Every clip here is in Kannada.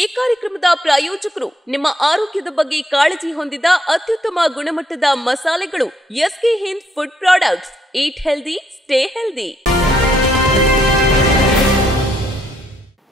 ಈ ಕಾರ್ಯಕ್ರಮದ ಪ್ರಾಯೋಜಕರು ನಿಮ್ಮ ಆರೋಗ್ಯದ ಬಗ್ಗೆ ಕಾಳಜಿ ಹೊಂದಿದ ಅತ್ಯುತ್ತಮ ಗುಣಮಟ್ಟದ ಮಸಾಲೆಗಳು SK Hind food products. Eat healthy, stay healthy.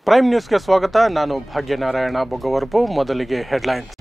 Prime ನ್ಯೂಸ್ಗೆ ಸ್ವಾಗತ. ನಾನು ಭಾಗ್ಯನಾರಾಯಣ ಬೊಗವರ್ಪು. ಮೊದಲಿಗೆ ಹೆಡ್ಲೈನ್ಸ್.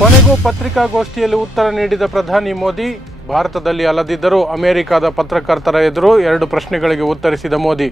ಕೊನೆಗೂ ಪತ್ರಿಕಾಗೋಷ್ಠಿಯಲ್ಲಿ ಉತ್ತರ ನೀಡಿದ ಪ್ರಧಾನಿ ಮೋದಿ, ಭಾರತದಲ್ಲಿ ಅಲ್ಲದಿದ್ದರೂ ಅಮೆರಿಕದ ಪತ್ರಕರ್ತರ ಎದುರು ಎರಡು ಪ್ರಶ್ನೆಗಳಿಗೆ ಉತ್ತರಿಸಿದ ಮೋದಿ.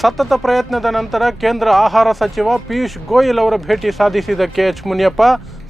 ಸತತ ಪ್ರಯತ್ನದ ನಂತರ ಕೇಂದ್ರ ಆಹಾರ ಸಚಿವ ಪಿಯೂಷ್ ಗೋಯಲ್ ಅವರ ಭೇಟಿ ಸಾಧಿಸಿದ ಕೆಎಚ್ ಮುನಿಯಪ್ಪ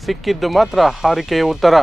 ಸಿಕ್ಕಿದ್ದು ಮಾತ್ರ ಹಾರಿಕೆಯ ಉತ್ತರ.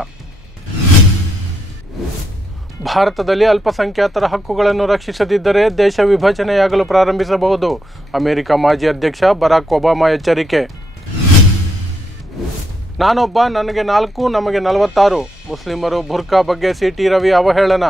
ಭಾರತದಲ್ಲಿ ಅಲ್ಪಸಂಖ್ಯಾತರ ಹಕ್ಕುಗಳನ್ನು ರಕ್ಷಿಸದಿದ್ದರೆ ದೇಶ ವಿಭಜನೆಯಾಗಲು ಪ್ರಾರಂಭಿಸಬಹುದು, ಅಮೆರಿಕ ಮಾಜಿ ಅಧ್ಯಕ್ಷ ಬರಾಕ್ ಒಬಾಮಾ ಎಚ್ಚರಿಕೆ. ನಾನೊಬ್ಬ, ನನಗೆ ನಾಲ್ಕು, ನಮಗೆ ನಲವತ್ತಾರು, ಮುಸ್ಲಿಮರು ಬುರ್ಕಾ ಬಗ್ಗೆ ಸಿಟಿ ರವಿ ಅವಹೇಳನ.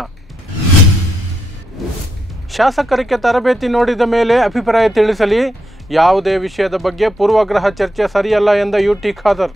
ಶಾಸಕರಿಗೆ ತರಬೇತಿ ನೋಡಿದ ಮೇಲೆ ಅಭಿಪ್ರಾಯ ತಿಳಿಸಲಿ, ಯಾವುದೇ ವಿಷಯದ ಬಗ್ಗೆ ಪೂರ್ವಗ್ರಹ ಚರ್ಚೆ ಸರಿಯಲ್ಲ ಎಂದ ಯು ಟಿ ಖಾದರ್.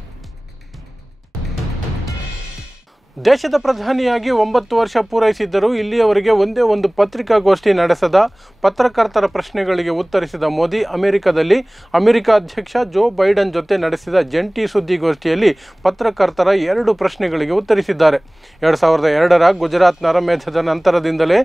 ದೇಶದ ಪ್ರಧಾನಿಯಾಗಿ ಒಂಬತ್ತು ವರ್ಷ ಪೂರೈಸಿದ್ದರೂ ಇಲ್ಲಿಯವರೆಗೆ ಒಂದೇ ಒಂದು ಪತ್ರಿಕಾಗೋಷ್ಠಿ ನಡೆಸದ ಪತ್ರಕರ್ತರ ಪ್ರಶ್ನೆಗಳಿಗೆ ಉತ್ತರಿಸಿದ ಮೋದಿ, ಅಮೆರಿಕದಲ್ಲಿ ಅಮೆರಿಕ ಅಧ್ಯಕ್ಷ ಜೋ ಬೈಡನ್ ಜೊತೆ ನಡೆಸಿದ ಜಂಟಿ ಸುದ್ದಿಗೋಷ್ಠಿಯಲ್ಲಿ ಪತ್ರಕರ್ತರ ಎರಡು ಪ್ರಶ್ನೆಗಳಿಗೆ ಉತ್ತರಿಸಿದ್ದಾರೆ. ಎರಡು ಸಾವಿರದ ಎರಡರ ಗುಜರಾತ್ ನರಮೇಧದ ನಂತರದಿಂದಲೇ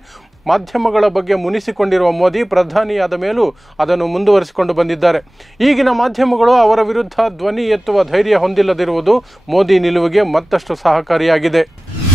ಮಾಧ್ಯಮಗಳ ಬಗ್ಗೆ ಮುನಿಸಿಕೊಂಡಿರುವ ಮೋದಿ ಪ್ರಧಾನಿಯಾದ ಮೇಲೂ ಅದನ್ನು ಮುಂದುವರಿಸಿಕೊಂಡು ಬಂದಿದ್ದಾರೆ. ಈಗಿನ ಮಾಧ್ಯಮಗಳು ಅವರ ವಿರುದ್ಧ ಧ್ವನಿ ಎತ್ತುವ ಧೈರ್ಯ ಹೊಂದಿಲ್ಲದಿರುವುದು ಮೋದಿ ನಿಲುವಿಗೆ ಮತ್ತಷ್ಟು ಸಹಕಾರಿಯಾಗಿದೆ. で。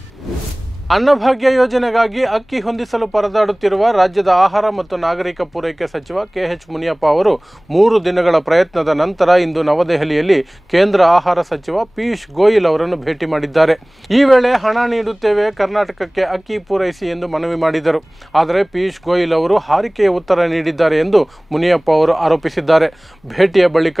ಅನ್ನಭಾಗ್ಯ ಯೋಜನೆಗಾಗಿ ಅಕ್ಕಿ ಹೊಂದಿಸಲು ಪರದಾಡುತ್ತಿರುವ ರಾಜ್ಯದ ಆಹಾರ ಮತ್ತು ನಾಗರಿಕ ಪೂರೈಕೆ ಸಚಿವ ಕೆಎಚ್ ಮುನಿಯಪ್ಪ ಅವರು ಮೂರು ದಿನಗಳ ಪ್ರಯತ್ನದ ನಂತರ ಇಂದು ನವದೆಹಲಿಯಲ್ಲಿ ಕೇಂದ್ರ ಆಹಾರ ಸಚಿವ ಪಿಯೂಷ್ ಗೋಯಲ್ ಅವರನ್ನು ಭೇಟಿ ಮಾಡಿದ್ದಾರೆ. ಈ ವೇಳೆ ಹಣ ನೀಡುತ್ತೇವೆ, ಕರ್ನಾಟಕಕ್ಕೆ ಅಕ್ಕಿ ಪೂರೈಸಿ ಎಂದು ಮನವಿ ಮಾಡಿದರು. ಆದರೆ ಪಿಯೂಷ್ ಗೋಯಲ್ ಅವರು ಹಾರಿಕೆಯ ಉತ್ತರ ನೀಡಿದ್ದಾರೆ ಎಂದು ಮುನಿಯಪ್ಪ ಅವರು ಆರೋಪಿಸಿದ್ದಾರೆ. ಭೇಟಿಯ ಬಳಿಕ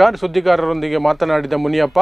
ಸುದ್ದಿಗಾರರೊಂದಿಗೆ ಮಾತನಾಡಿದ ಮುನಿಯಪ್ಪ,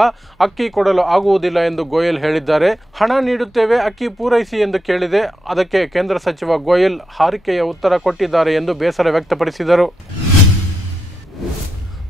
ಅಕ್ಕಿ ಕೊಡಲು ಆಗುವುದಿಲ್ಲ ಎಂದು ಗೋಯಲ್ ಹೇಳಿದ್ದಾರೆ. ಹಣ ನೀಡುತ್ತೇವೆ, ಅಕ್ಕಿ ಪೂರೈಸಿ ಎಂದು ಕೇಳಿದೆ. ಅದಕ್ಕೆ ಕೇಂದ್ರ ಸಚಿವ ಗೋಯಲ್ ಹಾರಿಕೆಯ ಉತ್ತರ ಕೊಟ್ಟಿದ್ದಾರೆ ಎಂದು ಬೇಸರ ವ್ಯಕ್ತಪಡಿಸಿದರು.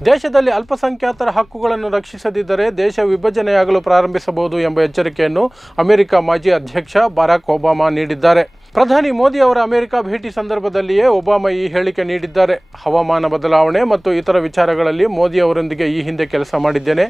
ದೇಶದಲ್ಲಿ ಅಲ್ಪಸಂಖ್ಯಾತರ ಹಕ್ಕುಗಳನ್ನು ರಕ್ಷಿಸದಿದ್ದರೆ ದೇಶ ವಿಭಜನೆಯಾಗಲು ಪ್ರಾರಂಭಿಸಬಹುದು ಎಂಬ ಎಚ್ಚರಿಕೆಯನ್ನು ಅಮೆರಿಕ ಮಾಜಿ ಅಧ್ಯಕ್ಷ ಬರಾಕ್ ಒಬಾಮಾ ನೀಡಿದ್ದಾರೆ. ಪ್ರಧಾನಿ ಮೋದಿ ಅವರ ಅಮೆರಿಕ ಭೇಟಿ ಸಂದರ್ಭದಲ್ಲಿಯೇ ಒಬಾಮಾ ಈ ಹೇಳಿಕೆ ನೀಡಿದ್ದಾರೆ. ಹವಾಮಾನ ಬದಲಾವಣೆ ಮತ್ತು ಇತರ ವಿಚಾರಗಳಲ್ಲಿ ಮೋದಿ ಅವರೊಂದಿಗೆ ಈ ಹಿಂದೆ ಕೆಲಸ ಮಾಡಿದ್ದೇನೆ.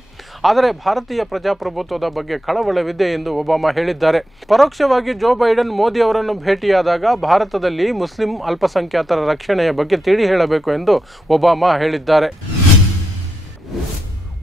ಆದರೆ ಭಾರತೀಯ ಪ್ರಜಾಪ್ರಭುತ್ವದ ಬಗ್ಗೆ ಕಳವಳವಿದೆ ಎಂದು ಒಬಾಮಾ ಹೇಳಿದ್ದಾರೆ. ಪರೋಕ್ಷವಾಗಿ ಜೋ ಬೈಡನ್ ಮೋದಿ ಅವರನ್ನು ಭೇಟಿಯಾದಾಗ ಭಾರತದಲ್ಲಿ ಮುಸ್ಲಿಂ ಅಲ್ಪಸಂಖ್ಯಾತರ ರಕ್ಷಣೆಯ ಬಗ್ಗೆ ತಿಳಿ ಹೇಳಬೇಕು ಎಂದು ಒಬಾಮಾ ಹೇಳಿದ್ದಾರೆ.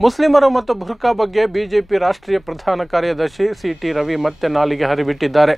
ಮುಸ್ಲಿಮರು ಮತ್ತು ಬುರ್ಕಾ ಬಗ್ಗೆ ಬಿಜೆಪಿ ರಾಷ್ಟ್ರೀಯ ಪ್ರಧಾನ ಕಾರ್ಯದರ್ಶಿ ಸಿ ಟಿ ರವಿ ಮತ್ತೆ ನಾಲಿಗೆ ಹರಿಬಿಟ್ಟಿದ್ದಾರೆ.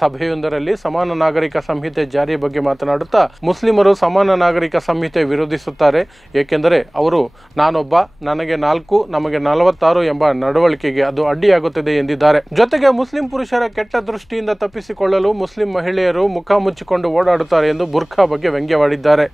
ಸಭೆಯೊಂದರಲ್ಲಿ ಸಮಾನ ನಾಗರಿಕ ಸಂಹಿತೆ ಜಾರಿ ಬಗ್ಗೆ ಮಾತನಾಡುತ್ತಾ, ಮುಸ್ಲಿಮರು ಸಮಾನ ನಾಗರಿಕ ಸಂಹಿತೆ ವಿರೋಧಿಸುತ್ತಾರೆ. ಏಕೆಂದರೆ ಅವರು, ನಾನೊಬ್ಬ, ನನಗೆ ನಾಲ್ಕು, ನಮಗೆ ನಲವತ್ತಾರು ಎಂಬ ನಡವಳಿಕೆಗೆ ಅದು ಅಡ್ಡಿಯಾಗುತ್ತದೆ ಎಂದಿದ್ದಾರೆ. ಜೊತೆಗೆ ಮುಸ್ಲಿಂ ಪುರುಷರ ಕೆಟ್ಟ ದೃಷ್ಟಿಯಿಂದ ತಪ್ಪಿಸಿಕೊಳ್ಳಲು ಮುಸ್ಲಿಂ ಮಹಿಳೆಯರು ಮುಖ ಮುಚ್ಚಿಕೊಂಡು ಓಡಾಡುತ್ತಾರೆ ಎಂದು ಬುರ್ಖಾ ಬಗ್ಗೆ ವ್ಯಂಗ್ಯವಾಡಿದ್ದಾರೆ.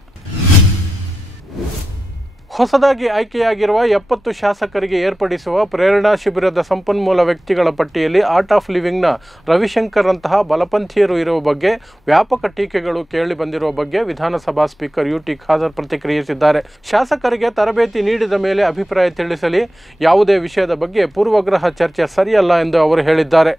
ಹೊಸದಾಗಿ ಆಯ್ಕೆಯಾಗಿರುವ ಎಪ್ಪತ್ತು ಶಾಸಕರಿಗೆ ಏರ್ಪಡಿಸುವ ಪ್ರೇರಣಾ ಶಿಬಿರದ ಸಂಪನ್ಮೂಲ ವ್ಯಕ್ತಿಗಳ ಪಟ್ಟಿಯಲ್ಲಿ ಆರ್ಟ್ ಆಫ್ ಲಿವಿಂಗ್ನ ರವಿಶಂಕರ್ ಅಂತಹ ಬಲಪಂಥೀಯರು ಇರುವ ಬಗ್ಗೆ, ವ್ಯಾಪಕ ಟೀಕೆಗಳು ಕೇಳಿ ಬಂದಿರುವ ಬಗ್ಗೆ ವಿಧಾನಸಭಾ ಸ್ಪೀಕರ್ ಯು ಟಿ ಖಾದರ್ ಪ್ರತಿಕ್ರಿಯಿಸಿದ್ದಾರೆ. ಶಾಸಕರಿಗೆ ತರಬೇತಿ ನೀಡಿದ ಮೇಲೆ ಅಭಿಪ್ರಾಯ ತಿಳಿಸಲಿ, ಯಾವುದೇ ವಿಷಯದ ಬಗ್ಗೆ ಪೂರ್ವಗ್ರಹ ಚರ್ಚೆ ಸರಿಯಲ್ಲ ಎಂದು ಅವರು ಹೇಳಿದ್ದಾರೆ.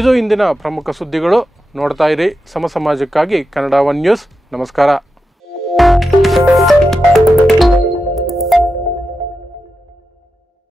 ಇದು ಇಂದಿನ ಪ್ರಮುಖ ಸುದ್ದಿಗಳು. ನೋಡ್ತಾ ಇರಿ ಸಮಸಮಾಜಕ್ಕಾಗಿ ಕನ್ನಡ ಒನ್ ನ್ಯೂಸ್. ನಮಸ್ಕಾರ. Música